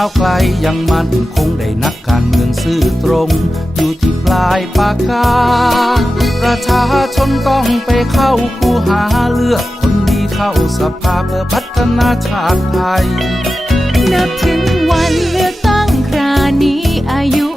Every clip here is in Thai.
ก้าวไกลยังมั่นคงได้นักการเมืองซื่อตรง อยู่ที่ปลายปากกา ประชาชนต้องไปเข้าคูหาเลือกคนดีเข้าสภาเพื่อพัฒนาชาติไทย นับถึงวันเลือกตั้งครานี้อายุ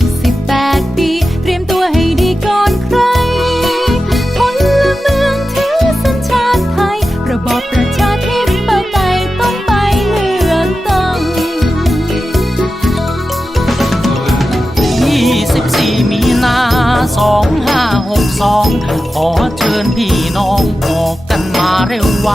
ห้าหกสองขอเชิญพี่น้องออกกันมาเร็วไว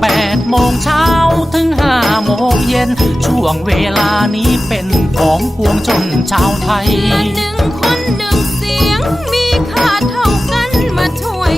แปดโมงเช้าถึงห้าโมงเย็น ช่วงเวลานี้เป็นของปวงชนชาวไทยหนึ่งคนหนึ่งเสียงมีค่าเท่ากันมาช่วย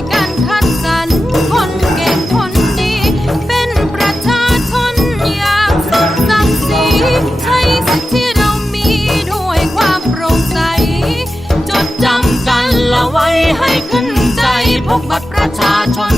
กบัตรประชาชน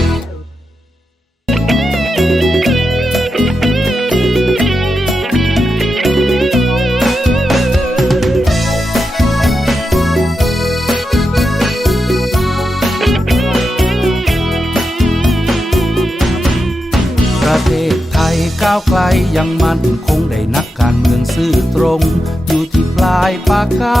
าวไกลยังมั่นคงได้นักการเมืองซื่อตรง อยู่ที่ปลายปากกา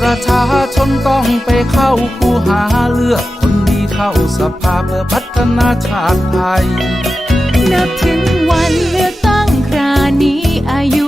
ประชาชนต้องไปเข้าคูหาเลือกคนดีเข้าสภาเพื่อพัฒนาชาติไทย นับถึงวันเลือกตั้งครานี้อายุ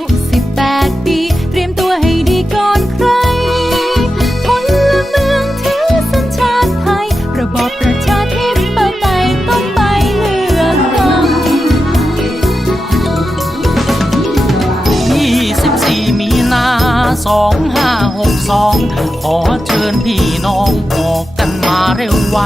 สองขอเชิญพี่น้องออกกันมาเร็วไว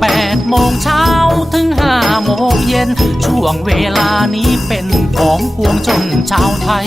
แปดโมงเช้าถึงห้าโมงเย็น ช่วงเวลานี้เป็นของปวงชนชาวไทย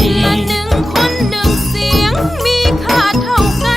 หนึ่งคนหนึ่งเสียงมีค่าเท่ากัน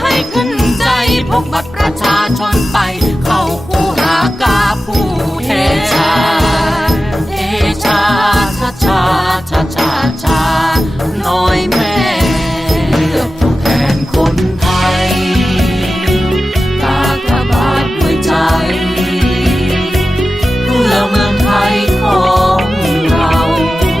ให้ขึ้นใจพกบัตรประชาชนไป เข้าคูหากาผู้เทชา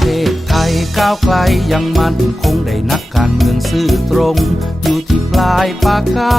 เทศไทยก้าวไกลยังมั่นคงได้นักการเมืองซื่อตรง อยู่ที่ปลายปากกา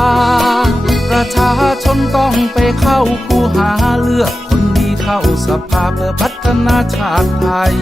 ประชาชนต้องไปเข้าคูหาเลือกคนดีเข้าสภาเพื่อพัฒนาชาติไทย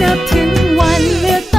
นับถึงวันเลือก